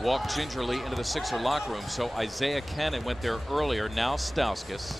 They walked gingerly into the Sixer locker room. So Isaiah Canaan went there earlier. Now Stauskas.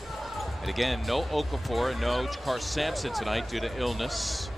And again, no Okafor, no JaKarr Sampson tonight due to illness.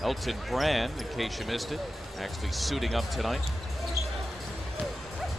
Elton Brand, in case you missed it, actually suiting up tonight.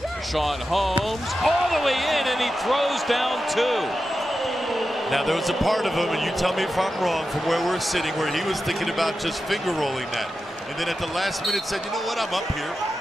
Richaun Holmes all the way in, and he throws down two. Now there was a part of him, and you tell me if I'm wrong, from where we're sitting, where he was thinking about just finger rolling that, and then at the last minute said, "You know what? I'm up here."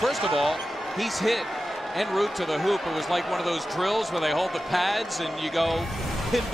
First of all, he's hit en route to the hoop. It was like one of those drills where they hold the pads and you go pin.